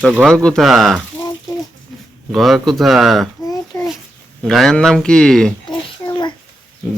তো ঘর কোথা ঘর কোথা গায়ের নাম কি?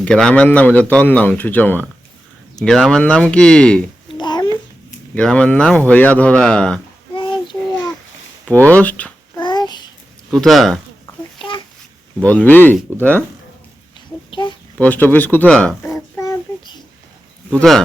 গ্রামের নাম এটা তোর নাম সুচমা। গ্রামের নাম কি? গ্রামের নাম হইয়া ধরা পোস্ট? কোথা বলবি? কোথা পোস্ট অফিস কোথা কোথা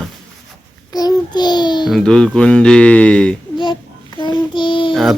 আর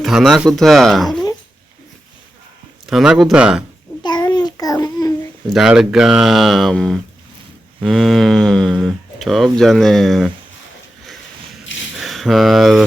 থানা কোথা থানা কোথা ঝাড়গ্রাম। হুম সব জানে। আর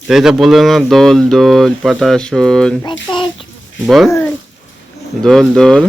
এটা বলে না দোল দোল পাটাশোল। বল। দোল দোল।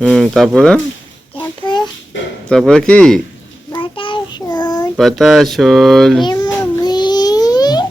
হুম তারপরে? তারপরে কি? পাটাশোল।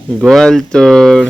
গোয়াল তোর।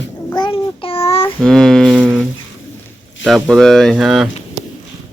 হুম তারপরে হ্যাঁ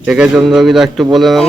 একে চন্দ্রগিরা একটু বলে না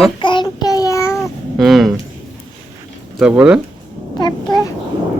হুম তারপরে?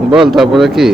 বল তারপরে কি?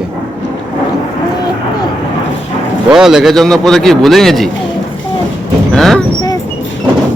বল একে চন্দ্র পরে কি ভুলে গেছি? হ্যাঁ?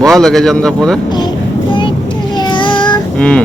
বল একে চন্দ্র পরে? হুম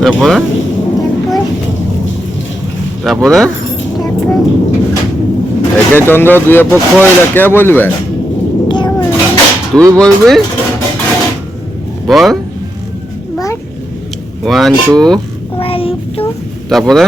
তারপরে? তারপরে? একে চন্দ্র দুই পক্ষ এটা কে বলবে? তুই বলবি? বল। ওয়ান টু তারপরে?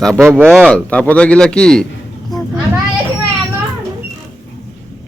তারপর বল। তারপরে গিলা কি?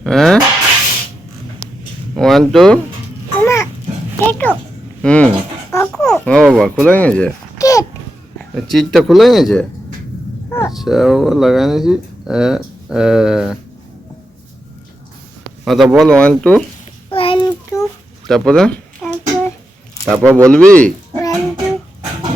হ্যাঁ? ওয়ান টু হুম। ও বাবা খুলে গেছে। চিটটা খুলে গেছে? আচ্ছা বাবা লাগাই নিয়েছি আচ্ছা বল ওয়ান টু তারপরে তারপর। বলবি?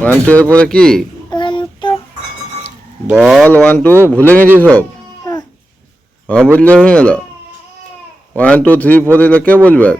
ওয়ান টু এর পরে কি? বল ওয়ান টু ভুলে গেছি সব। হ্যাঁ। বললে হয়ে গেল। ওয়ান টু থ্রি ফোর এলে কে বলবে?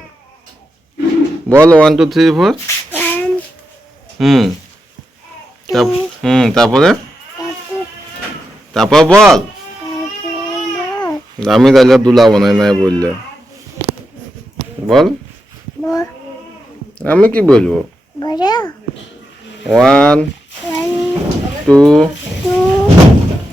বল ওয়ান টু থ্রি ফোর হুম। হুম তারপরে? তারপর বল। আমি তাহলে দুলাবো না নাই বললে। বল। আমি কি বলব? One two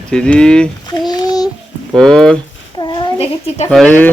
three four five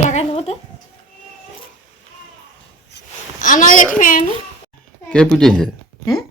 কে পিটিয়েছে হ্যাঁ?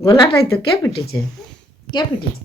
গলাটাই তো কে পিটেছে? কে পিটেছে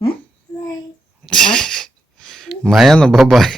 হ্যাঁ মায়া না বাবাই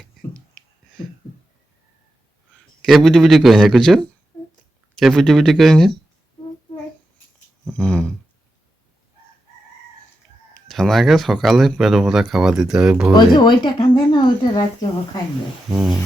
কে পিটি পিটি করেছে কিছু? কে পিটি পিটি করেছে হুম। থানাকে সকালে পেট ভরা খাবার দিতে হবে ওই ভোরে যে ওইটা কান্দে না ওইটা রাতকে ও খাইবে। হুম।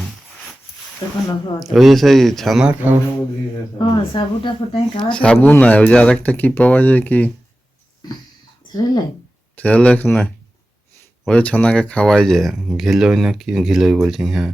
তখন ওই সেই ছানা খাওয়া। সাবুটা ফোটাই খাওয়াতে সাবু নাই ওই যে আরেকটা কি পাওয়া যায় কি? বুঝলে সেলেক্স নাই। ওই ছানাকে খাওয়াই যে ঘিলই না কি ঘিলই বলছি হ্যাঁ।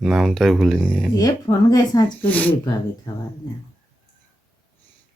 নামটাই ভুলে নিয়ে এ ফোন গায়ে সাঁচ করবেই পাবে খাবার না।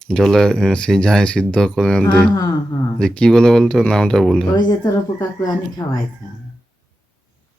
জলে এ, সিঝায় সিদ্ধ করে দে হ্যাঁ হ্যাঁ হ্যাঁ। যে কি বলে বলতো নামটা বলল ওই যে তোর পোকা কুয়ানি খাওয়াইছে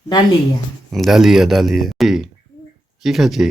ডালিয়া। ডালিয়া ডালিয়া। কি? কি খাচ্ছি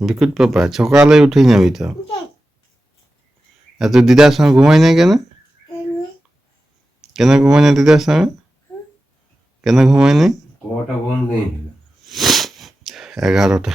বিকুট পাপা সকালে উঠে যাবি তো এত দিদার সঙ্গে ঘুমাই না কেন? কেন ঘুমাই না দিদার সঙ্গে কেন ঘুমাই নাই? কটা বন্ধ এগারোটা।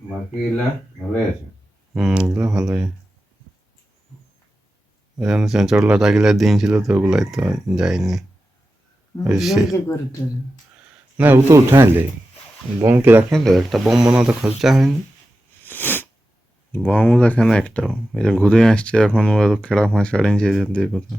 ভালো আছে? হুম ভালোই। এখানে চঞ্চলা টাকিলা দিন ছিল তো ওগুলাই তো যায়নি। না ও তো উঠাইলে। বমকে রাখেন তো একটা বম বানাতে খরচা হয়নি। বমও রাখে না একটাও। ঘুরে আসছে এখন ও আর খেড়া ফাঁস কাড়িয়েছে দিয়ে কোথাও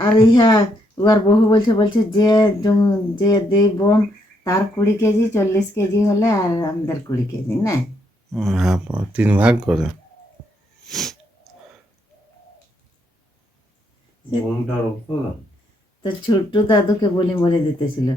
আর ইহা উয়ার বহু বলছে বলছে যে যে দেই বোম তার কুড়ি কেজি চল্লিশ কেজি হলে আর আমাদের কুড়ি কেজি না? হ্যাঁ প- তিন ভাগ করে। তো ছোট্ট দাদুকে বলি বলে দিতেছিল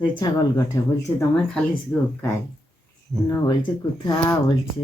সেই ছাগল গঠে বলছে দমে খালিস গো কাই? না বলছে কোথা? বলছে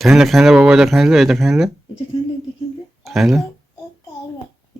খাইলে খাইলে বাবা এটা খাইলে এটা খাইলে? এটা খাইলে এটা খাইলে। খাইলে?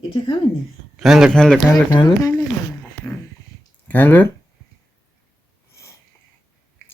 এটা খাবে না? খাইলে খাইলে খাইলে খাইলে। খাইলে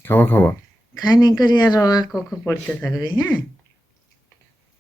খাওয়া খাওয়া। খাইনি করি আর রওয়া কখ পড়তে থাকবে হ্যাঁ?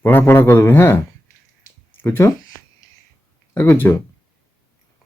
পড়া পড়া করবি হ্যাঁ? বুঝছ? এ বুঝছ?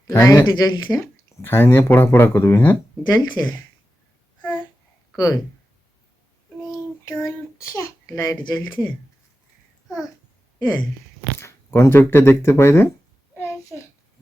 লাইট জ্বলছে? খাই নিয়ে পড়া পড়া করবি হ্যাঁ? জ্বলছে? কই? লাইট জ্বলছে? এ। কোন চোখটা দেখতে পাই রে?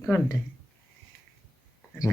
কোনটা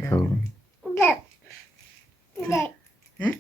খাব হ্যাঁ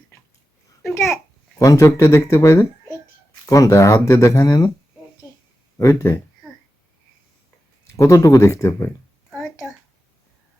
কোন চোখটা দেখতে পাই রে কোনটা? হাত দিয়ে দেখা নেই না ওইটাই। কতটুকু দেখতে পাই?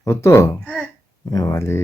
হতো বালি।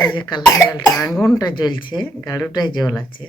ওই যে কালো জলটা আঙুনটা জ্বলছে গাড়ুটায় জল আছে।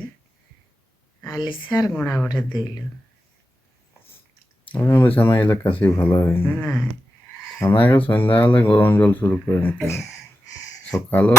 আলিসার গোড়া ওঠে দিল আমাদের ছানা এলে কাশি ভালো হয়নি না। ছানাকে সন্ধ্যাবেলা গরম জল শুরু করে নিতে হবে সকালও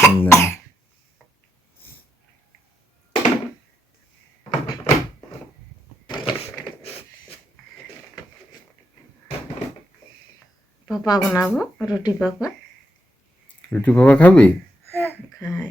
সন্ধ্যা পাপা বানাবো রুটি পাপা। রুটি বাবা খাবি? খাই।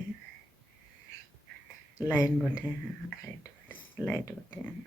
লাইন বটে হ্যাঁ লাইট বটে লাইট বটে। হ্যাঁ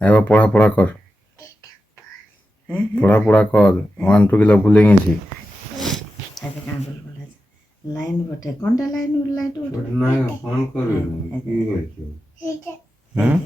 এবার পড়া পড়া কর। পড়া পড়া কর। ওয়ান টু গুলো ভুলে গেছি। লাইন বটে। কোনটা লাইন লাইট না। ফোন কি হয়েছে? হ্যাঁ?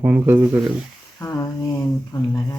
ফোন করবে করে। হ্যাঁ ফোন লাগা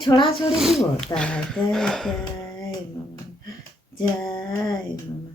ছোড়া ছড়ি দিব? তা যা যাই মামা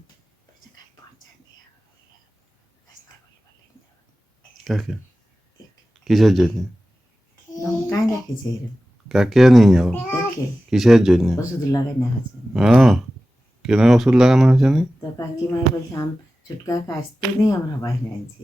কাকে? কিসের জন্য? কাকে নিয়ে যাব? কিসের জন্য? ওষুধ লাগাই না হচ্ছে হ্যাঁ কেন ওষুধ লাগানো হয়েছে না? তো কাকিমাই বলছে আম ছুটকা আসতে নেই আমরা বাইরে আনছি।